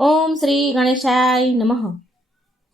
ઓમ શ્રી ગણેશાય નમઃ.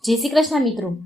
જય શ્રી કૃષ્ણ મિત્રો.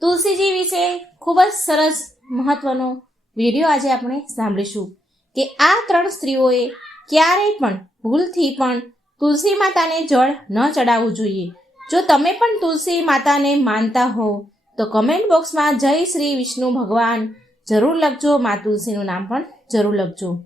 તુલસીજી વિશે ખૂબ જ સરસ મહત્વનો વીડિયો આજે આપણે સાંભળીશું કે આ ત્રણ સ્ત્રીઓએ ક્યારેય પણ ભૂલથી પણ તુલસી માતાને જળ ન ચડાવવું જોઈએ. જો તમે પણ તુલસી માતાને માનતા હો, તો કમેન્ટ બોક્સમાં જય શ્રી વિષ્ણુ ભગવાન જરૂર લખજો, મા તુલસીનું નામ પણ જરૂર લખજો.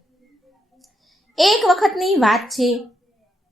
એક વખતની વાત છે,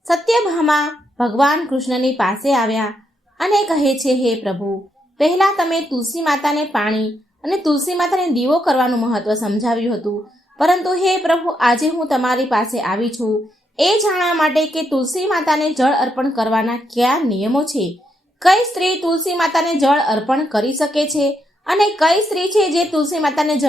સત્યભામા ભગવાન કૃષ્ણની પાસે આવ્યા અને કહે છે, હે પ્રભુ, પહેલાં તમે તુલસી માતાને પાણી અને તુલસી માતાને દીવો કરવાનું મહત્વ સમજાવ્યું હતું. પરંતુ હે પ્રભુ, આજે હું તમારી પાસે આવી છું. એ જાણવા માટે કે તુલસી માતાને જળ અર્પણ કરવાના કયા નિયમો છે? કઈ સ્ત્રી તુલસી માતાને જળ અર્પણ કરી શકે છે? અને કઈ સ્ત્રી છે જે તુલસી માતાને જળ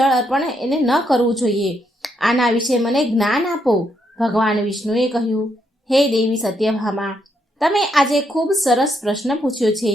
અર્પણ એને ન કરવું જોઈએ? આના વિશે મને જ્ઞાન આપો. ભગવાન વિષ્ણુએ કહ્યું, હે દેવી સત્યભામા તમે આજે ખૂબ સરસ પ્રશ્ન પૂછ્યો છે.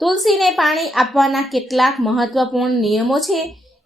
તુલસીને પાણી આપવાના કેટલાક મહત્વપૂર્ણ નિયમો છે.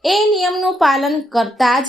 એ નિયમનું પાલન કરતા જ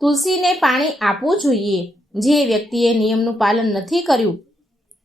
તુલસીને પાણી આપવું જોઈએ. જે વ્યક્તિએ નિયમનું પાલન નથી કર્યું,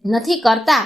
નથી કરતા,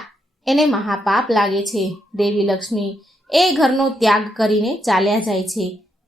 એને મહાપાપ લાગે છે. દેવી લક્ષ્મી, એ ઘરનો ત્યાગ કરીને ચાલ્યા જાય છે.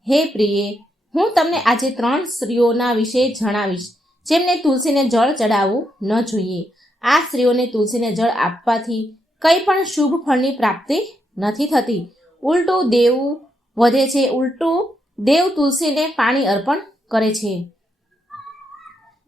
હે પ્રિયે, હું તમને આજે ત્રણ સ્ત્રીઓના વિશે જણાવીશ. જેમને તુલસીને જળ ચડાવવું ન જોઈએ. આ સ્ત્રીઓને તુલસીને જળ આપવાથી કંઈ પણ શુભ ફળની પ્રાપ્તિ નથી થતી. ઉલટું દેવું વધે છે. ઉલટું દેવ તુલસીને પાણી અર્પણ કરે છે.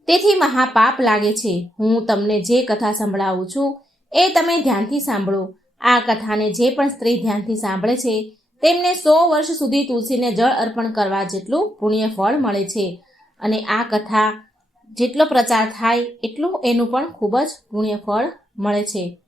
તેથી મહાપાપ લાગે છે. હું તમને જે કથા સંભળાવું છું એ તમે ધ્યાનથી સાંભળો. આ કથાને જે પણ સ્ત્રી ધ્યાનથી સાંભળે છે, તેમને સો વર્ષ સુધી તુલસીને જળ અર્પણ કરવા જેટલું પુણ્ય ફળ મળે છે. અને આ કથા જેટલો પ્રચાર થાય એટલું એનું પણ ખૂબ જ પુણ્ય ફળ મળે છે.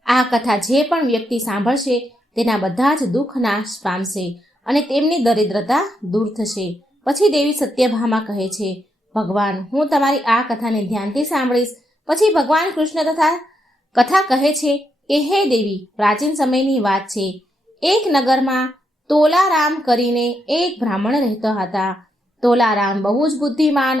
આ કથા જે પણ વ્યક્તિ સાંભળશે તેના બધા જ દુઃખ નાશ પામશે અને તેમની દરિદ્રતા દૂર થશે. પછી દેવી સત્યભામા કહે છે, ભગવાન, હું તમારી આ કથાને ધ્યાનથી સાંભળીશ. પછી ભગવાન કૃષ્ણ તથા કથા કહે છે કે, હે દેવી, પ્રાચીન સમયની વાત છે. એક નગરમાં તોલારામ કરીને એક બ્રાહ્મણ રહેતા હતા. તોલારામ બહુ જ બુદ્ધિમાન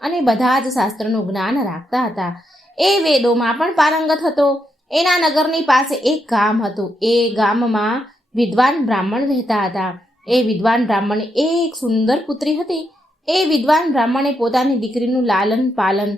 અને બધા જ શાસ્ત્રનું જ્ઞાન રાખતા હતા. એ વેદોમાં પણ પારંગત હતો. એના નગરની પાસે એક ગામ હતું. એ ગામમાં વિદ્વાન બ્રાહ્મણ રહેતા હતા. એ વિદ્વાન બ્રાહ્મણે એક સુંદર પુત્રી હતી. એ વિદ્વાન બ્રાહ્મણે પોતાની દીકરીનું લાલન પાલન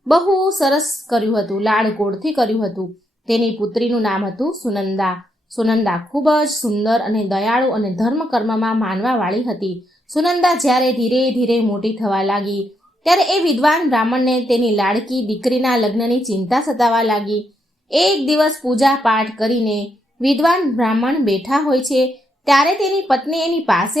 બહુ સરસ કર્યું હતું. લાડકોડથી કર્યું હતું. તેની પુત્રીનું નામ હતું સુનંદા. સુનંદા ખૂબ જ સુંદર અને દયાળુ અને ધર્મ કર્મમાં માનવાવાળી હતી. સુનંદા જ્યારે ધીરે ધીરે મોટી થવા લાગી, ત્યારે એ વિદ્વાન બ્રાહ્મણને તેની લાડકી દીકરીના લગ્નની ચિંતા સતાવા લાગી. એક દિવસ પૂજા પાઠ કરીને વિદ્વાન બ્રાહ્મણ બેઠા હોય છે, ત્યારે તેની પત્ની એની પાસે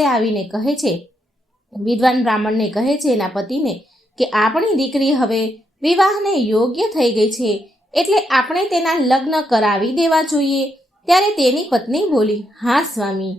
આવીને કહે છે, વિદ્વાન બ્રાહ્મણને કહે છે એના પતિને કે આપણી દીકરી હવે વિવાહને યોગ્ય થઈ ગઈ છે, એટલે આપણે તેના લગ્ન કરાવી દેવા જોઈએ. ત્યારે તેની પત્ની બોલી, હા, સ્વામી.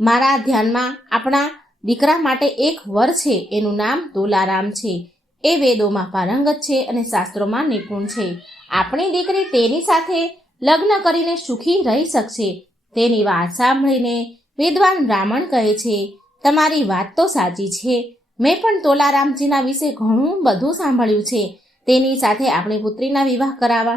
મારા ધ્યાનમાં આપણા દીકરા માટે એક વર છે. એનું નામ તોલારામ છે. એ વેદોમાં પારંગત છે અને શાસ્ત્રોમાં નિપુણ છે. આપણી દીકરી તેની સાથે લગ્ન કરીને સુખી રહી શકશે. તેની વાત સાંભળીને વિદ્વાન બ્રાહ્મણ કહે છે, તમારી વાત તો સાચી છે. મેં પણ તોલારામજીના વિશે ઘણું બધું સાંભળ્યું છે. તેની સાથે આપણી પુત્રીના વિવાહ કરાવવા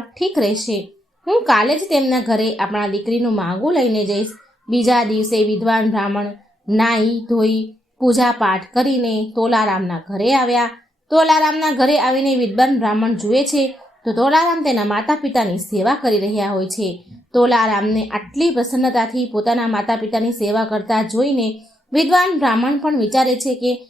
ઠીક રહેશે. હું કાલે જ તેમના ઘરે આપણા દીકરીનું માંગુ લઈને જઈશ. બીજા દિવસે વિદ્વાન બ્રાહ્મણ નાહી ધોઈ પૂજાપાઠ કરીને તોલારામના ઘરે આવ્યા. તોલારામના ઘરે આવીને વિદ્વાન બ્રાહ્મણ જુએ છે, તો તોલારામ તેના માતા પિતાની સેવા કરી રહ્યા હોય છે. તોલારામને આટલી પ્રસન્નતાથી પોતાના માતા પિતાની સેવા કરતા જોઈને વિદ્વાન બ્રાહ્મણ પણ વિચારે છે કે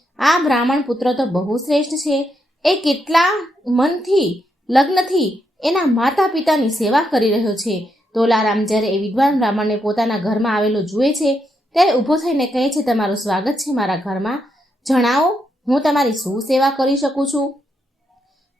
આ બ્રાહ્મણ પુત્ર તો બહુ શ્રેષ્ઠ છે. એ કેટલા મનથી, લગ્નથી એના માતા પિતાની સેવા કરી રહ્યો છે. તોલારામ જ્યારે એ વિદ્વાન બ્રાહ્મણને પોતાના ઘરમાં આવેલો જુએ છે, ત્યારે ઊભો થઈને કહે છે, તમારું સ્વાગત છે મારા ઘરમાં. જણાવો, હું તમારી શું સેવા કરી શકું છું?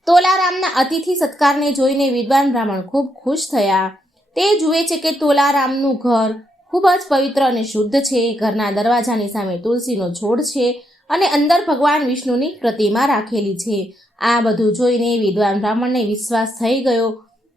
તોલારામના અતિથિ સત્કારને જોઈને વિદ્વાન બ્રાહ્મણ ખૂબ ખુશ થયા. તે જુએ છે કે તોલારામનું ઘર ખૂબ જ પવિત્ર અને શુદ્ધ છે. ઘરના દરવાજાની સામે તુલસીનો છોડ છે અને અંદર ભગવાન વિષ્ણુની પ્રતિમા રાખેલી છે. આ બધું જોઈને વિદ્વાન બ્રાહ્મણને વિશ્વાસ થઈ ગયો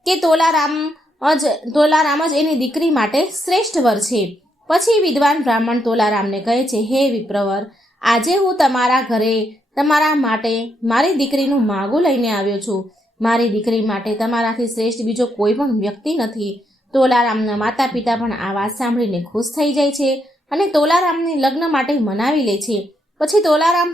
કે તોલારામ જ તોલારામ જ એની દીકરી માટે શ્રેષ્ઠ વર છે. પછી વિદ્વાન બ્રાહ્મણ તોલારામને કહે છે, હે વિપ્રવર, આજે હું તમારા ઘરે, તમારા માટે મારી દીકરીનું માગું લઈને આવ્યો છું. મારી દીકરી માટે તમારાથી શ્રેષ્ઠ બીજો કોઈ પણ વ્યક્તિ નથી. તોલારામના માતા પિતા પણ આ વાત સાંભળીને ખુશ થઈ જાય છે અને તોલારામને લગ્ન માટે મનાવી લે છે. પછી તોલારામ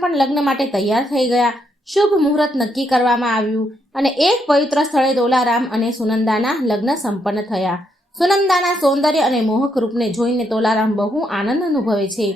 પણ લગ્ન માટે તૈયાર થઈ ગયા. શુભ મુહૂર્ત નક્કી કરવામાં આવ્યું અને એક પવિત્ર સ્થળે તોલારામ અને સુનંદાના લગ્ન સંપન્ન થયા. સુનંદાના સૌંદર્ય અને મોહક રૂપને જોઈને તોલારામ બહુ આનંદ અનુભવે છે.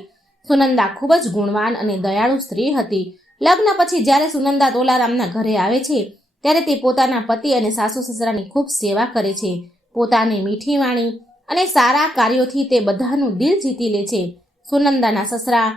સુનંદા ખૂબ જ ગુણવાન અને દયાળુ સ્ત્રી હતી. લગ્ન પછી જ્યારે સુનંદા તોલારામના ઘરે આવે છે, ત્યારે તે પોતાના પતિ અને સાસુ સસરાની ખૂબ સેવા કરે છે. પોતાની મીઠી વાણી અને સારા કાર્યોથી તે બધાનું દિલ જીતી લે છે. સુનંદાના સસરા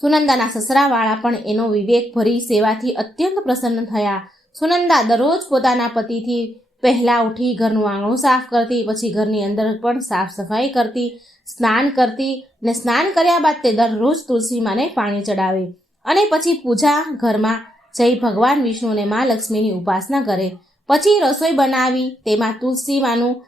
સુનંદાના સસરાવાળા પણ એનો વિવેક ભરી સેવાથી અત્યંત પ્રસન્ન થયા. સુનંદા દરરોજ પોતાના પતિથી પહેલાં ઉઠી ઘરનું આંગણું સાફ કરતી, પછી ઘરની અંદર પણ સાફ સફાઈ કરતી, સ્નાન કરતી ને સ્નાન કર્યા બાદ તે દરરોજ તુલસી માને પાણી ચડાવે. અને પછી પૂજા ઘરમાં જઈ ભગવાન વિષ્ણુને મા લક્ષ્મીની ઉપાસના કરે. પછી રસોઈ બનાવી, તેમાં તુલસી માનું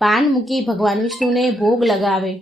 પાન મૂકી ભગવાન વિષ્ણુને ભોગ લગાવે.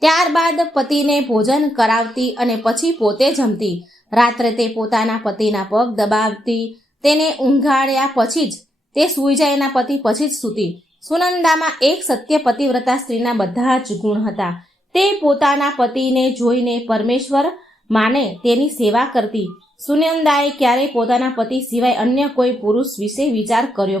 ત્યારબાદ પતિને ભોજન કરાવતી અને પછી પોતે જમતી. રાત્રે તે પોતાના પતિના પગ દબાવતી. તેને ઊંઘાડ્યા પછી જ તે સૂઈ જાય એના પતિ પછી જ સૂતી. સુનંદામાં એક સત્ય પતિવ્રતા સ્ત્રીના બધા જ ગુણ હતા. તે પોતાના પતિને જોઈને પરમેશ્વર માને તેની સેવા કરતી. સુનંદાએ ક્યારેય પોતાના પતિ સિવાય અન્ય કોઈ પુરુષ વિશે વિચાર કર્યો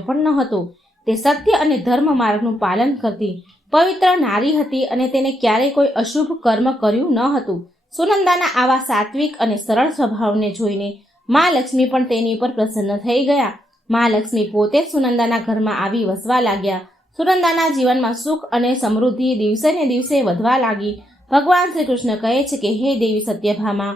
પણ ન હતો. તે સત્ય અને ધર્મ માર્ગનું પાલન કરતી. પવિત્ર નારી હતી અને તેને ક્યારેય કોઈ અશુભ કર્મ કર્યું ન હતું. સુનંદાના આવા સાત્વિક અને સરળ સ્વભાવને જોઈને મા લક્ષ્મી પણ તેની પર પ્રસન્ન થઈ ગયા. મા લક્ષ્મી પોતે સુનંદાના ઘરમાં આવી વસવા લાગ્યા. સુનંદાના જીવનમાં સુખ અને સમૃદ્ધિ દિવસે ને દિવસે વધવા લાગી. ભગવાન શ્રી કૃષ્ણ કહે છે કે, હે દેવી સત્યભામા,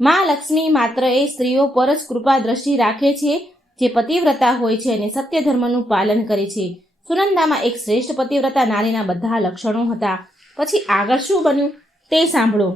મા લક્ષ્મી માત્ર એ સ્ત્રીઓ પર જ કૃપા દ્રષ્ટિ રાખે છે, જે પતિવ્રતા હોય છે અને સત્ય ધર્મનું પાલન કરે છે. સુનંદામાં એક શ્રેષ્ઠ પતિવ્રતા નારીના બધા લક્ષણો હતા. પછી આગળ શું બન્યું? તે સાંભળો.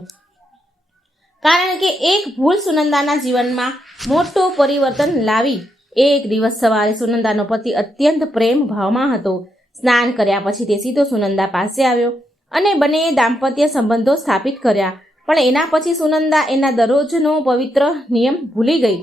કારણ કે એક ભૂલ સુનંદાના જીવનમાં મોટું પરિવર્તન લાવી એક દિવસ સવારે સુનંદાનો પતિ અત્યંત પ્રેમ ભાવમાં હતો. સ્નાન કર્યા પછી તે સીધો સુનંદા પાસે આવ્યો અને બંને દાંપત્ય સંબંધો સ્થાપિત કર્યા. પણ એના પછી સુનંદા એના દરરોજનો પવિત્ર નિયમ ભૂલી ગઈ.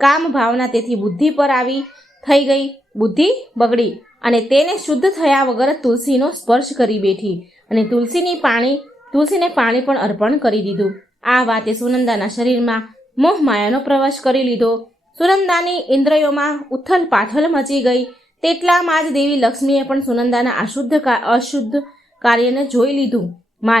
કામ ભાવના તેથી બુદ્ધિ પર આવી થઈ ગઈ. બુદ્ધિ બગડી. અને તેને શુદ્ધ થયા વગર તુલસીનો સ્પર્શ કરી બેઠી અને તુલસીની પાણી, તુલસીને પાણી પણ અર્પણ કરી દીધું. આ વાતે સુનંદાના શરીરમાં મોહ માયાનો પ્રવેશ કરી લીધો. સુનંદાની ઇન્દ્રિયોમાં ઉથલ પાથલ મચી ગઈ. તેટલામાં જ દેવી લક્ષ્મીએ પણ સુનંદાના અશુદ્ધ અશુદ્ધ કાર્યને જોઈ લીધું. મા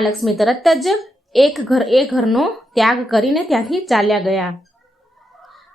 લક્ષ્મી તરત જ એક ઘર, એ ઘરનો ત્યાગ કરીને ત્યાંથી ચાલ્યા ગયા.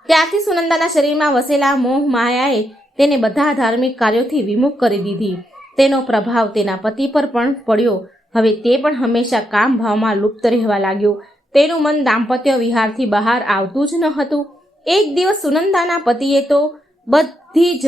ત્યારથી સુનંદાના શરીરમાં વસેલા મોહ માયાએ તેને બધા ધાર્મિક કાર્યોથી વિમુખ કરી દીધી. તેનો પ્રભાવ તેના પતિ પર પણ પડ્યો. હવે તે પણ હંમેશા કામ ભાવમાં લુપ્ત રહેવા લાગ્યો. તેનું મન દાંપત્ય વિહારથી બહાર આવતું જ ન હતું. એક દિવસ સુનંદાના પતિએ તો બધી જ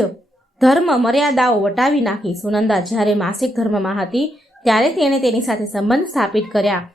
ધર્મ મર્યાદાઓ વટાવી નાખી. સુનંદા જ્યારે માસિક ધર્મમાં હતી, ત્યારે તેણે તેની સાથે સંબંધ સ્થાપિત કર્યા.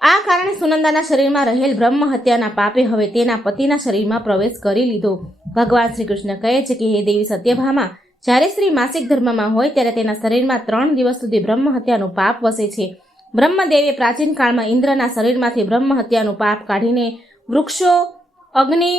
આ કારણે સુનંદાના શરીરમાં રહેલ બ્રહ્મ હત્યાના પાપે હવે તેના પતિના શરીરમાં પ્રવેશ કરી લીધો. ભગવાન શ્રી કૃષ્ણ કહે છે કે, હે દેવી સત્યભામાં, જ્યારે સ્ત્રી માસિક ધર્મમાં હોય ત્યારે તેના શરીરમાં ત્રણ દિવસ સુધી બ્રહ્મ હત્યાનું પાપ વસે છે. બ્રહ્મદેવે પ્રાચીન કાળમાં ઇન્દ્રના શરીરમાંથી બ્રહ્મ હત્યાનું પાપ કાઢીને વૃક્ષો, અગ્નિ,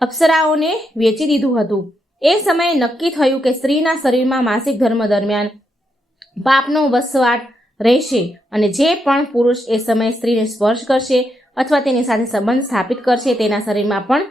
અપ્સરાઓને વેચી દીધું હતું. એ સમયે નક્કી થયું કે સ્ત્રીના શરીરમાં માસિક ધર્મ દરમિયાન પાપનો વસવાટ રહેશે અને જે પણ પુરુષ એ સમયે સ્ત્રીને સ્પર્શ કરશે અથવા તેની સાથે સંબંધ સ્થાપિત કરશે, તેના શરીરમાં પણ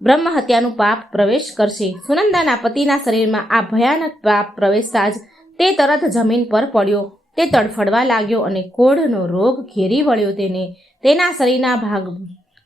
બ્રહ્મ હત્યાનું પાપ પ્રવેશ કરશે. સુનંદાના પતિના શરીરમાં આ ભયાનક પાપ પ્રવેશતા જ તે તરત જમીન પર પડ્યો. તે તડફડવા લાગ્યો અને કોઢનો રોગ ઘેરી વળ્યો તેને. તેના શરીરના ભાગ,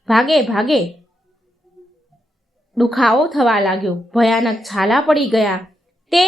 ભાગે ભાગે દુખાવો થવા લાગ્યો. ભયાનક છાલા પડી ગયા. તે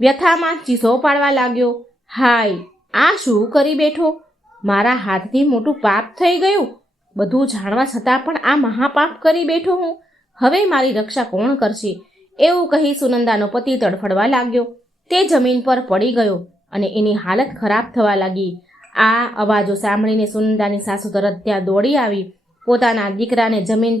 વ્યથામાં ચીસો પાડવા લાગ્યો. હાય આ શું કરી બેઠો? મારા હાથથી મોટું પાપ થઈ ગયું? બધું જાણવા છતાં પણ આ મહાપાપ કરી બેઠો હું? હવે મારી રક્ષા કોણ કરશે? એવું કહી સુનંદાનો પતિ તડફડવા લાગ્યો. તે જમીન પર પડી ગયો અને એની હાલત ખરાબ થવા લાગી. આ અવાજો સાંભળીને સુનંદાની સાસુ તરત ત્યાં દોડી આવી. પોતાના દીકરાને જમીન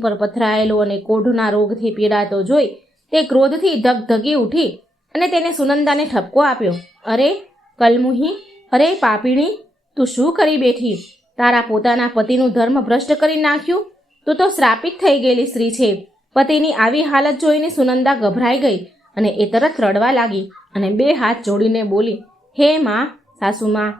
પર પથરાયેલો અને કોઢના રોગથી પીડાતો જોઈ તે ક્રોધથી ધગધગી ઉઠી અને તેને સુનંદાને ઠપકો આપ્યો. અરે, કલમુહી અરે પાપીણી, તું શું કરી બેઠી? તારા પોતાના પતિનું ધર્મ ભ્રષ્ટ કરી નાખ્યું? તું તો શ્રાપિત થઈ ગયેલી સ્ત્રી છે. પતિની આવી હાલત જોઈને સુનંદા ગભરાઈ ગઈ અને એ તરત રડવા લાગી અને બે હાથ જોડીને બોલી, હે માં સાસુમાં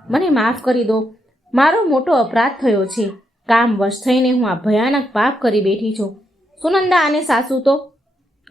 મને માફ કરી દો. મારો મોટો અપરાધ થયો છે. કામ વશ થઈને હું આ ભયાનક પાપ કરી બેઠી છું. સુનંદા અને સાસુ તો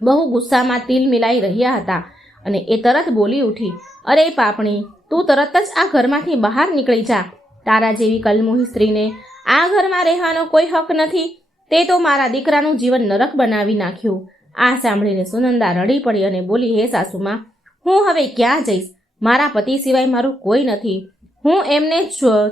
બહુ ગુસ્સામાં તિલ મિલાઈ રહ્યા હતા અને એ તરત બોલી ઉઠી, અરે પાપણી તું તરત જ આ ઘરમાંથી બહાર નીકળી જા. તારા જેવી કલમોહી સ્ત્રીને આ ઘરમાં રહેવાનો કોઈ હક નથી. તે તો મારા દીકરાનું જીવન નરક બનાવી નાખ્યું. આ સાંભળીને સુનંદા રડી પડી અને બોલી, હે સાસુમાં, હું હવે ક્યાં જઈશ? મારા પતિ સિવાય મારું કોઈ નથી. હું એમને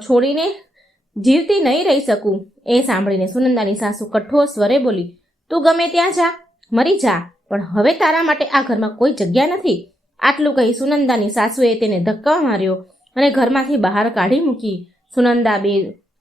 છોડીને જીવતી નહીં રહી શકું. એ સાંભળીને સુનંદાની સાસુ કઠોર સ્વરે બોલી, તું ગમે ત્યાં જા, મરી જા, પણ હવે તારા માટે આ ઘરમાં કોઈ જગ્યા નથી. આટલું કહી સુનંદાની સાસુએ તેને ધક્કા માર્યો અને ઘરમાંથી બહાર કાઢી મૂકી. સુનંદા બે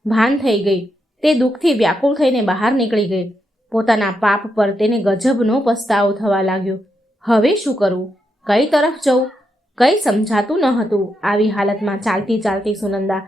ભાન થઈ ગઈ. તે દુઃખથી વ્યાકુળ થઈને બહાર નીકળી ગઈ. પોતાના પાપ પર તેને ગજબનો પસ્તાવો થવા લાગ્યો. હવે શું કરવું કઈ તરફ જવું કંઈ સમજાતું ન હતું. આવી હાલતમાં ચાલતી ચાલતી સુનંદા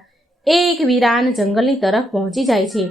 એક વિરાન જંગલની તરફ પહોંચી જાય છે.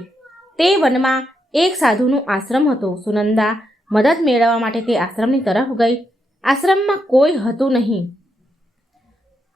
તે વનમાં એક સાધુનું આશ્રમ હતો. સુનંદા મદદ મેળવવા માટે તે આશ્રમની તરફ ગઈ. આશ્રમમાં કોઈ હતું નહીં.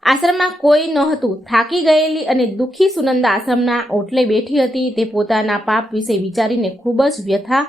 આશ્રમમાં કોઈ નહોતું. થાકી ગયેલી અને દુઃખી સુનંદા આશ્રમના ઓટલે બેઠી હતી. તે પોતાના પાપ વિશે વિચારીને ખૂબ જ વ્યથા,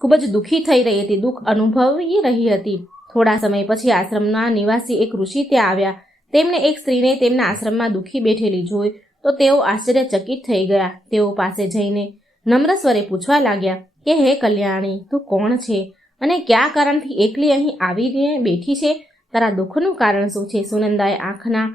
ખૂબ જ દુઃખી થઈ રહી હતી. દુઃખ અનુભવી રહી હતી. થોડા સમય પછી આશ્રમના નિવાસી એક ઋષિ ત્યાં આવ્યા. તેમણે એક સ્ત્રીને તેમના આશ્રમમાં દુઃખી બેઠેલી જોઈ તો તેઓ આશ્ચર્યચકિત થઈ ગયા. તેઓ પાસે જઈને નમ્ર સ્વરે પૂછવા લાગ્યા કે, હે કલ્યાણી, તું કોણ છે? અને કયા કારણથી એકલી અહીં આવીને બેઠી છે? તારા દુઃખનું કારણ શું છે? સુનંદાએ આંખના,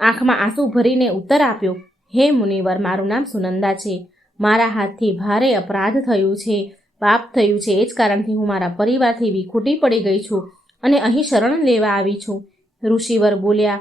આંખમાં આંસુ ભરીને ઉત્તર આપ્યો, હે મુનિવર, મારું નામ સુનંદા છે. મારા હાથથી ભારે અપરાધ થયું છે, પાપ થયું છે. એ જ કારણથી હું મારા પરિવારથી વિખૂટી પડી ગઈ છું અને અહીં શરણ લેવા આવી છું. ઋષિવર બોલ્યા,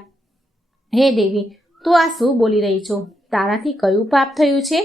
હે દેવી, તું આ શું બોલી રહી છો? તારાથી કયું પાપ થયું છે?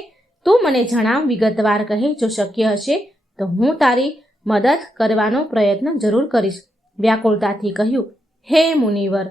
તું મને જણાવ વિગતવાર કહે, જો શક્ય હશે તો હું તારી મદદ કરવાનો પ્રયત્ન જરૂર કરીશ. વ્યાકુળતાથી કહ્યું, હે મુનિવર,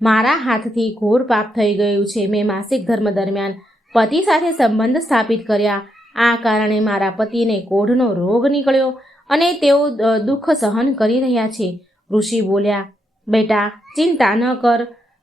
મારા હાથથી ઘોર પાપ થઈ ગયું છે. મેં માસિક ધર્મ દરમિયાન પતિ સાથે સંબંધ સ્થાપિત કર્યા. આ કારણે મારા પતિને કોઢનો રોગ નીકળ્યો અને તેઓ દુઃખ સહન કરી રહ્યા છે. ઋષિ બોલ્યા, બેટા, ચિંતા ન કર.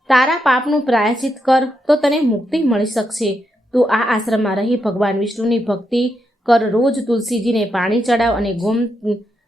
તારા પાપનું પ્રાયશ્ચિત કર તો તને મુક્તિ મળી શકશે. તું આ આશ્રમમાં રહી ભગવાન વિષ્ણુની ભક્તિ કર રોજ તુલસીજીને પાણી ચડાવ અને ગોમ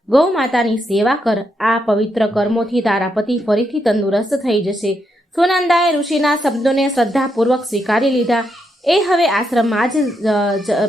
ગૌ માતાની સેવા કર. આ પવિત્ર કર્મોથી તારા પતિ ફરીથી તંદુરસ્ત થઈ જશે. સોનંદાએ ઋષિના શબ્દોને શ્રદ્ધાપૂર્વક સ્વીકારી લીધા. એ હવે આશ્રમમાં જ-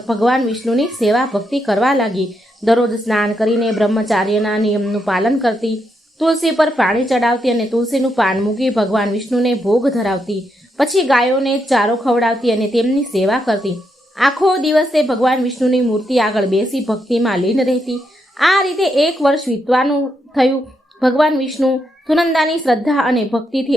ભગવાન વિષ્ણુની સેવા ભક્તિ કરવા લાગી. દરરોજ સ્નાન કરીને બ્રહ્મચાર્યના નિયમનું પાલન કરતી. તુલસી પર પાણી ચડાવતી અને તુલસીનું પાન મૂકી ભગવાન વિષ્ણુને ભોગ ધરાવતી. પછી ગાયોને ચારો ખવડાવતી અને તેમની સેવા કરતી. આખો દિવસ ભગવાન વિષ્ણુની મૂર્તિ આગળ બેસી ભક્તિમાં લીન રહેતી. આ રીતે એક વર્ષ વીતવાનું થયું. ભગવાન વિષ્ણુ સુનંદાની શ્રદ્ધા અને ભક્તિથી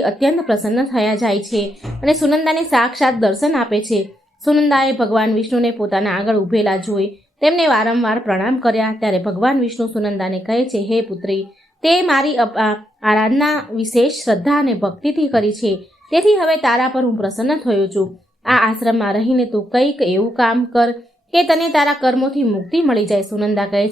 અત્યંત પ્રસન્ન થયા જાય છે અને સુનંદાને સાક્ષાત દર્શન આપે છે. સુનંદાએ ભગવાન વિષ્ણુને પોતાના આગળ ઊભેલા જોઈ તેમને વારંવાર પ્રણામ કર્યા. ત્યારે ભગવાન વિષ્ણુ સુનંદાને કહે છે, હે પુત્રી, તે મારી આરાધના વિશેષ શ્રદ્ધા અને ભક્તિથી કરી છે. તેથી હવે તારા પર હું પ્રસન્ન થયો છું. આ આશ્રમમાં રહીને તું કંઈક એવું કામ કર કે તને તારા કર્મોથી મુક્તિ મળી જાય, સુનંદા કહે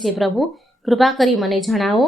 છે પ્રભુ. કૃપા કરી મને જણાવો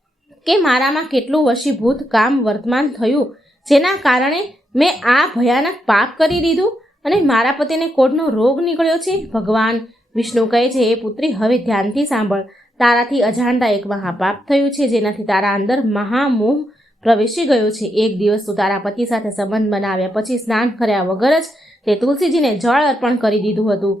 કે મારામાં કેટલું વશીભૂત કામ વર્તમાન થયું, જેના કારણે મેં આ ભયાનક પાપ કરી દીધું અને મારા પતિને કોઢનો રોગ નીકળ્યો છે. ભગવાન વિષ્ણુ કહે છે એ પુત્રી, હવે ધ્યાનથી સાંભળ. તારાથી અજાણતા એક મહાપાપ થયું છે, જેનાથી તારા અંદર મહામોહ પ્રવેશી ગયો છે. એક દિવસ તું તારા પતિ સાથે સંબંધ બનાવ્યા પછી સ્નાન કર્યા વગર જ તે તુલસીજીને જળ અર્પણ કરી દીધું હતું.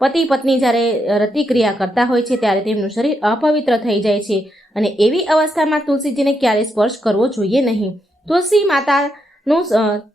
પતિ પત્ની જ્યારે રતિક્રિયા કરતા હોય છે ત્યારે તેમનું શરીર અપવિત્ર થઈ જાય છે અને એવી અવસ્થામાં તુલસીજીને ક્યારેય સ્પર્શ કરવો જોઈએ નહીં. તુલસી માતાનું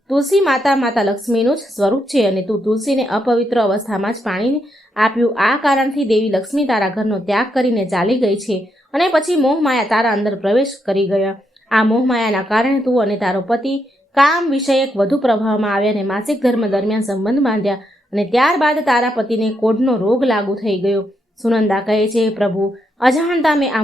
તુલસી માતા માતા લક્ષ્મીનું જ સ્વરૂપ છે અને તું તુલસીને અપવિત્ર અવસ્થામાં જ પાણી આપ્યું. આ કારણથી દેવી લક્ષ્મી તારા ઘરનો ત્યાગ કરીને ચાલી ગઈ છે અને પછી મોહમાયા તારા અંદર પ્રવેશ કરી ગયા. આ મોહમાયાના કારણે તું અને તારો પતિ કામ વિષયક વધુ પ્રભાવમાં આવ્યા અને માસિક ધર્મ દરમિયાન સંબંધ બાંધ્યા અને ત્યારબાદ તારા પતિને કોઢનો રોગ લાગુ થઈ ગયો. સુનંદા કહે છે, પ્રભુ, અજાણતા મેં આ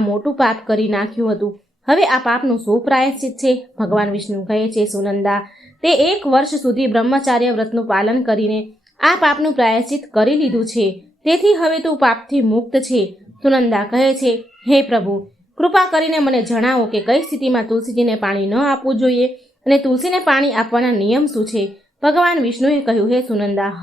મોટું પાપ કરી નાખ્યું હતું. હવે આ પાપનું શું પ્રાયશ્ચિત છે. ભગવાન વિષ્ણુ કહે છે, સુનંદા, તે એક વર્ષ સુધી બ્રહ્મચાર્ય વ્રતનું પાલન કરીને આ પાપનું પ્રાયશ્ચિત કરી લીધું છે. તેથી હવે તું પાપથી મુક્ત છે. સુનંદા કહે છે, હે પ્રભુ, કૃપા કરીને મને જણાવો કે કઈ સ્થિતિમાં તુલસીજીને પાણી ન આપવું જોઈએ? અને તુલસીને પાણી આપવાના નિયમ શું છે? ભગવાન વિષ્ણુએ કહ્યું, હે સુનંદા,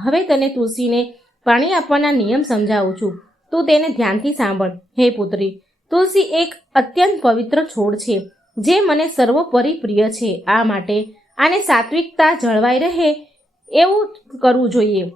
હવે તને તુલસીને પાણી આપવાના નિયમ સમજાવું છું. તું તેને ધ્યાનથી સાંભળ. હે પુત્રી, તુલસી એક અત્યંત પવિત્ર છોડ છે, જે મને સર્વોપરી પ્રિય છે. આ માટે આને સાત્વિકતા જળવાઈ રહે એવું કરવું જોઈએ.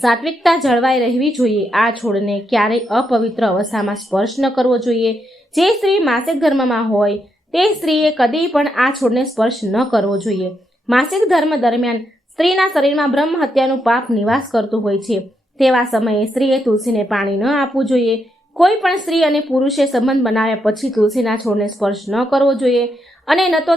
સાત્વિકતા જળવાઈ રહેવી જોઈએ. આ છોડને ક્યારેય અપવિત્ર અવસ્થામાં સ્પર્શ ન કરવો જોઈએ. જે સ્ત્રી માસિક ધર્મમાં હોય તે સ્ત્રીએ કદી પણ આ છોડને સ્પર્શ ન કરવો જોઈએ. માસિક ધર્મ દરમિયાન સ્ત્રીના શરીરમાં બ્રહ્મ હત્યાનું પાપ નિવાસ કરતું હોય છે. તેવા સમયે સ્ત્રીએ તુલસીને પાણી ન આપવું જોઈએ. કોઈ પણ સ્ત્રી અને પુરુષે સંબંધ બનાવ્યા પછી તુલસીના છોડને સ્પર્શ ન કરવો જોઈએ અને ન તો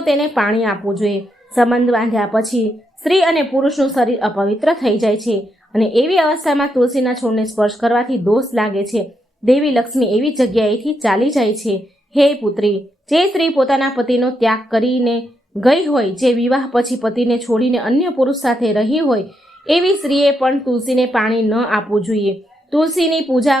તેને પાણી આપવું જોઈએ. સંબંધ બાંધ્યા પછી સ્ત્રી અને પુરુષનું શરીર અપવિત્ર થઈ જાય છે અને એવી અવસ્થામાં તુલસીના છોડને સ્પર્શ કરવાથી દોષ લાગે છે. દેવી લક્ષ્મી એવી જગ્યાએથી ચાલી જાય છે. હે પુત્રી જે સ્ત્રી પોતાના પતિનો ત્યાગ કરીને ગઈ હોય, જે વિવાહ પછી પતિને છોડીને અન્ય પુરુષ સાથે રહી હોય, એવી સ્ત્રીએ પણ તુલસીને પાણી ન આપવું જોઈએ. તુલસીની પૂજા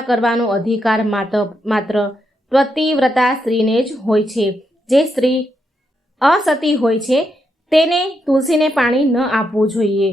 કરવાનો અધિકાર માત્ર પતિવ્રતા સ્ત્રીને જ હોય છે. જે સ્ત્રી અસતી હોય છે, તેને તુલસીને પાણી ન આપવું જોઈએ.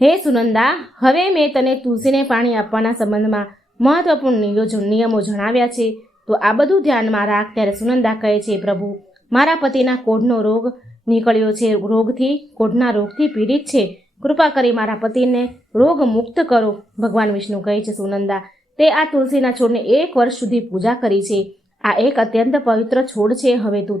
હે સુનંદા, હવે મેં તને તુલસીને પાણી આપવાના સંબંધમાં મહત્વપૂર્ણ નિયોજન નિયમો જણાવ્યા છે. તો આ બધું ધ્યાનમાં રાખ, ત્યારે સુનંદા કહે છે, પ્રભુ, મારા પતિના કોઢનો રોગ નીકળ્યો છે. રોગથી, કોઢના રોગથી પીડિત છે. કૃપા કરી મારા પતિને રોગ મુક્ત કરો. ભગવાન વિષ્ણુ કહે છે, સુનંદા, તે આ તુલસીના છોડને એક વર્ષ સુધી પૂજા કરી છે. આ એક અત્યંત પવિત્ર છોડ છે. હવે તું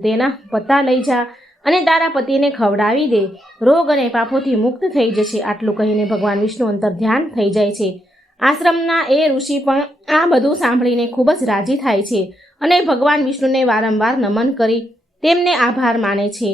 તેના પત્તા લઈ જા અને તારા પતિને ખવડાવી દે. રોગ અને પાપોથી મુક્ત થઈ જશે. આટલું કહીને ભગવાન વિષ્ણુ અંતર ધ્યાન થઈ જાય છે. આશ્રમના એ ઋષિ પણ આ બધું સાંભળીને ખૂબ જ રાજી થાય છે અને ભગવાન વિષ્ણુને વારંવાર નમન કરી તેમને આભાર માને છે.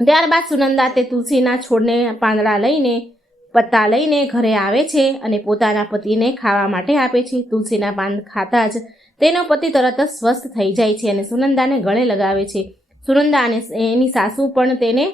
ત્યારબાદ સુનંદા તે તુલસીના છોડને પાંદડા લઈને, પત્તા લઈને ઘરે આવે છે અને પોતાના પતિને ખાવા માટે આપે છે. તુલસીના પાન ખાતા જ તેનો પતિ તરત જ સ્વસ્થ થઈ જાય છે અને સુનંદાને ગળે લગાવે છે. સુનંદા અને એની સાસુ પણ તેને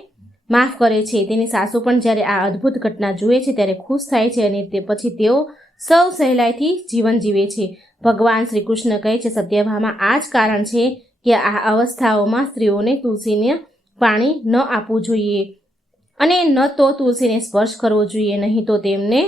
માફ કરે છે. તેની સાસુ પણ જ્યારે આ અદ્ભુત ઘટના જુએ છે ત્યારે ખુશ થાય છે અને તે પછી તેઓ સૌ સહેલાઈથી જીવન જીવે છે. ભગવાન શ્રી કૃષ્ણ કહે છે સત્યભામાં આ જ કારણ છે કે આ અવસ્થાઓમાં સ્ત્રીઓને તુલસીને પાણી ન આપવું જોઈએ અને ન તો તુલસીને સ્પર્શ કરવો જોઈએ, નહીં તો તેમને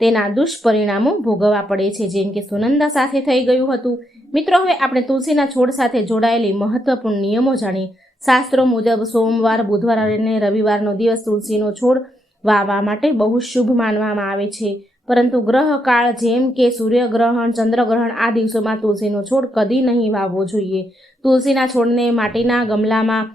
તેના દુષ્પરિણામો ભોગવવા પડે છે, જેમ કે સુનંદા સાથે થઈ ગયું હતું. મિત્રો, હવે આપણે તુલસીના છોડ સાથે જોડાયેલી મહત્વપૂર્ણ નિયમો જાણીએ. શાસ્ત્રો મુજબ સોમવાર, બુધવાર અને રવિવારનો દિવસ તુલસીનો છોડ વાવવા માટે બહુ શુભ માનવામાં આવે છે. પરંતુ ગ્રહકાળ જેમ કે સૂર્યગ્રહણ ચંદ્રગ્રહણ આ દિવસોમાં તુલસીનો છોડ કદી નહીં વાવવો જોઈએ. તુલસીના છોડને માટીના ગમલામાં,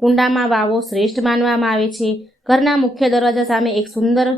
કુંડામાં વાવો શ્રેષ્ઠ માનવામાં આવે છે. ઘરના મુખ્ય દરવાજા સામે એક સુંદર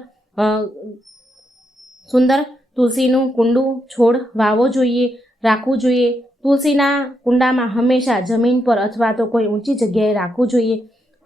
સુંદર તુલસીનું કુંડું છોડ વાવવો જોઈએ, રાખવું જોઈએ. તુલસીના કુંડામાં હંમેશા જમીન પર અથવા તો કોઈ ઊંચી જગ્યાએ રાખવું જોઈએ,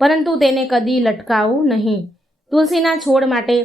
પરંતુ તેને કદી લટકાવવું નહીં. તુલસીના છોડ માટે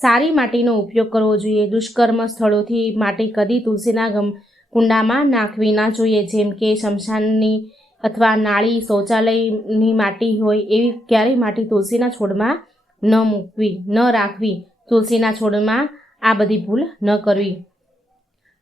સારી માટીનો ઉપયોગ કરવો જોઈએ. દુષ્કર્મ સ્થળોથી માટી કદી તુલસીના ગમ કુંડામાં નાખવી ના જોઈએ. જેમ કે શમશાનની અથવા નાળી શૌચાલયની માટી હોય એવી ક્યારેય માટી તુલસીના છોડમાં ન મૂકવી, ન રાખવી. તુલસીના છોડમાં આ બધી ભૂલ ન કરવી.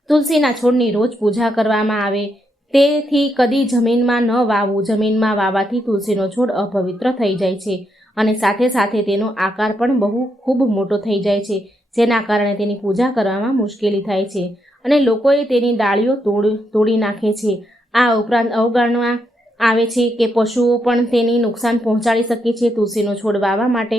તુલસીના છોડની રોજ પૂજા કરવામાં આવે. તેથી કદી જમીનમાં ન વાવવું. જમીનમાં વાવવાથી તુલસીનો છોડ અપવિત્ર થઈ જાય છે. અને સાથે સાથે તેનો આકાર પણ બહુ ખૂબ મોટો થઈ જાય છે, જેના કારણે તેની પૂજા કરવામાં મુશ્કેલી થાય છે અને લોકોએ તેની ડાળીઓ તોડ, તોડી નાખે છે. આ ઉપરાંત અવગણવા આવે છે કે પશુઓ પણ તેની નુકસાન પહોંચાડી શકે છે તુલસીનો છોડ વાવવા માટે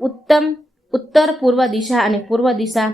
ઉત્તમ, ઉત્તર પૂર્વ દિશા અને પૂર્વ દિશા,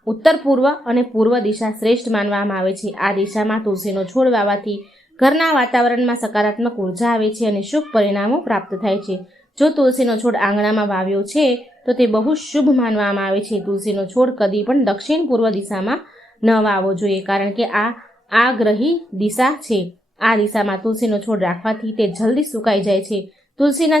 ઉત્તર પૂર્વ અને પૂર્વ દિશા શ્રેષ્ઠ માનવામાં આવે છે. આ દિશામાં તુલસીનો છોડ વાવવાથી ઘરના વાતાવરણમાં સકારાત્મક ઊર્જા આવે છે અને શુભ પરિણામો પ્રાપ્ત થાય છે. જો તુલસીનો છોડ આંગણામાં વાવ્યો છે, તો તે બહુ શુભ માનવામાં આવે છે. તુલસીનો છોડ કદી પણ દક્ષિણ પૂર્વ દિશામાં ન વાવવો જોઈએ, કારણ કે આ આગ્રહી દિશા છે. આ દિશામાં તુલસીનો છોડ રાખવાથી તે જલ્દી સુકાઈ જાય છે. તુલસીના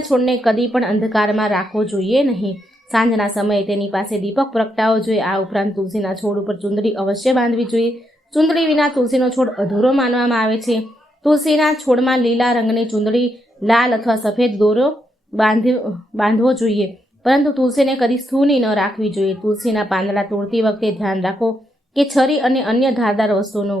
છોડને કદી પણ અંધકારમાં રાખવો જોઈએ નહીં. સાંજના સમયે તેની પાસે દીપક પ્રગટાવો જોઈએ. આ ઉપરાંત તુલસીના છોડ ઉપર ચુંદડી અવશ્ય બાંધવી જોઈએ. ચુંદડી વિના તુલસીનો છોડ અધૂરો માનવામાં આવે છે. તુલસીના છોડમાં લીલા રંગની ચુંદડી લાલ અથવા સફેદ દોરો બાંધી, બાંધવો જોઈએ. પરંતુ તુલસીને કદી સૂની ન રાખવી જોઈએ. તુલસીના પાંદડા તોડતી વખતે ધ્યાન રાખો કે છરી અને અન્ય ધારદાર વસ્તુઓનો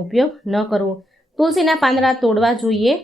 ઉપયોગ ન કરવો. તુલસીના પાંદડા તોડવા જોઈએ,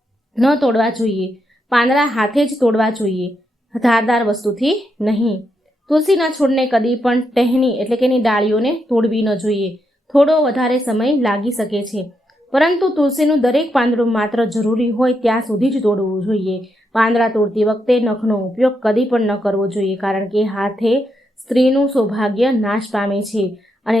ન તોડવા જોઈએ. પાંદડા હાથે જ તોડવા જોઈએ. ધારદાર વસ્તુથી નહીં. તુલસીના છોડને કદી પણ ટહેની, એટલે કે એની ડાળીઓને તોડવી ન જોઈએ. થોડો વધારે સમય લાગી શકે છે. પરંતુ તુલસીનું દરેક પાંદડું માત્ર જરૂરી હોય ત્યાં સુધી જ તોડવું જોઈએ. પાંદડા તોડતી વખતે નખનો ઉપયોગ કદી પણ ન કરવો જોઈએ કારણ કે હાથે સ્ત્રીનું સૌભાગ્ય નાશ પામે છે અને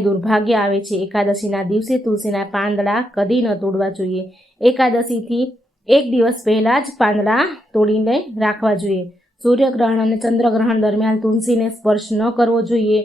દુર્ભાગ્ય આવે છે. એકાદશીના દિવસે તુલસીના પાંદડા કદી ન તોડવા જોઈએ. એકાદશીથી એક દિવસ પહેલાં જ પાંદડા તોડીને રાખવા જોઈએ. સૂર્યગ્રહણ અને ચંદ્રગ્રહણ દરમિયાન તુલસીને સ્પર્શ ન કરવો જોઈએ.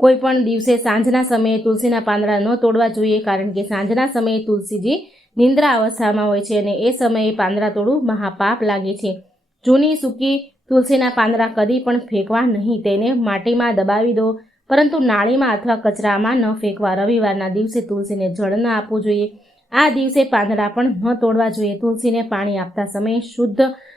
કોઈ પણ દિવસે સાંજના સમયે તુલસીના પાંદડા ન તોડવા જોઈએ, કારણ કે સાંજના સમયે તુલસીજી નિંદ્રા અવસ્થામાં હોય છે અને એ સમયે પાંદડા તોડવું મહાપાપ લાગે છે. જૂની સૂકી તુલસીના પાંદડા કદી પણ ફેંકવા નહીં, તેને માટીમાં દબાવી દો. પરંતુ નાળીમાં અથવા કચરામાં ન ફેંકવા. રવિવારના દિવસે તુલસીને જળ ન આપવું જોઈએ. આ દિવસે પાંદડા પણ ન તોડવા જોઈએ. તુલસીને પાણી આપતા સમયે શુદ્ધ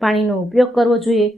પાણીનો ઉપયોગ કરવો જોઈએ.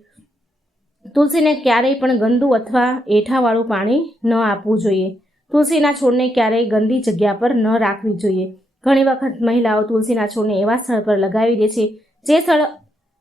તુલસીને ક્યારેય પણ ગંદુ અથવા એઠાવાળું પાણી ન આપવું જોઈએ. તુલસીના છોડને ક્યારેય ગંદી જગ્યા પર ન રાખવી જોઈએ. ઘણી વખત મહિલાઓ તુલસીના છોડને એવા સ્થળ પર લગાવી દે છે, જે સ્થળ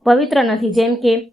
પવિત્ર નથી, જેમ કે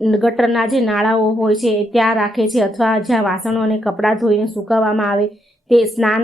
ગટરના જે નાળાઓ હોય છે ત્યાં રાખે છે અથવા જ્યાં વાસણો અને કપડાં ધોઈને સૂકવવામાં આવે તે સ્નાન,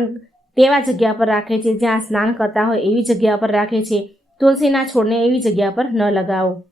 તેવા જગ્યા પર રાખે છે, જ્યાં સ્નાન કરતા હોય એવી જગ્યા પર રાખે છે. તુલસીના છોડને એવી જગ્યા પર ન લગાવો.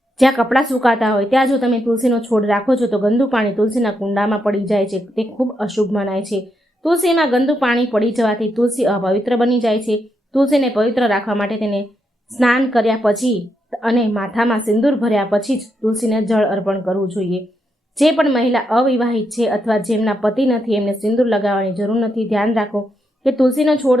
જ્યાં કપડાં સુકાતા હોય, ત્યાં જો તમે તુલસીનો છોડ રાખો છો, તો ગંદુ પાણી તુલસીના કુંડામાં પડી જાય છે. તે ખૂબ અશુભ મનાય છે. તુલસીમાં ગંદુ પાણી પડી જવાથી તુલસી અપવિત્ર બની જાય છે. તુલસીને પવિત્ર રાખવા માટે તેને સ્નાન કર્યા પછી અને માથામાં સિંદૂર ભર્યા પછી જ તુલસીને જળ અર્પણ કરવું જોઈએ. જે પણ મહિલા અવિવાહિત છે અથવા જેમના પતિ નથી, એમને સિંદૂર લગાવવાની જરૂર નથી, ધ્યાન રાખો કે તુલસીનો છોડ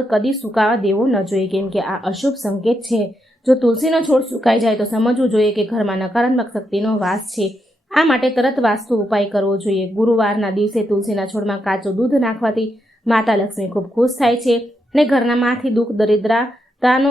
કદી સુકાવા દેવો ન જોઈએ, કેમ કે આ અશુભ સંકેત છે. જો તુલસીનો છોડ સુકાઈ જાય તો સમજવું જોઈએ કે ઘરમાં નકારાત્મક શક્તિનો વાસ છે. આ માટે તરત વાસ્તુ ઉપાય કરવો જોઈએ. ગુરુવારના દિવસે તુલસીના છોડમાં કાચું દૂધ નાખવાથી માતા લક્ષ્મી ખૂબ ખુશ થાય છે અને ઘરનામાંથી દુઃખ, દરિદ્રતાનો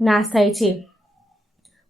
નાશ થાય છે.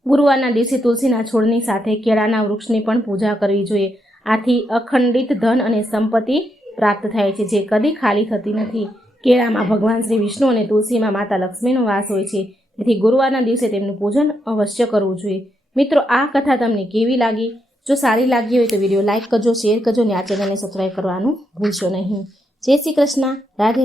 ગુરુવારના દિવસે તુલસીના છોડની સાથે કેળાના વૃક્ષની પણ પૂજા કરવી જોઈએ. આથી અખંડિત ધન અને સંપત્તિ પ્રાપ્ત થાય છે, જે કદી ખાલી થતી નથી. કેળામાં ભગવાન શ્રી વિષ્ણુ અને તુલસીમાં માતા લક્ષ્મીનો વાસ હોય છે. તેથી ગુરુવારના દિવસે તેમનું પૂજન અવશ્ય કરવું જોઈએ. મિત્રો, આ કથા તમને કેવી લાગી? જો સારી લાગી હોય તો વીડિયો લાઇક કરજો, શેર કરજો અને આ ચેનલને સબસ્ક્રાઈબ કરવાનું ભૂલશો નહીં. જય શ્રી કૃષ્ણ. રાધે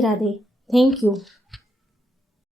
રાધે. Thank you.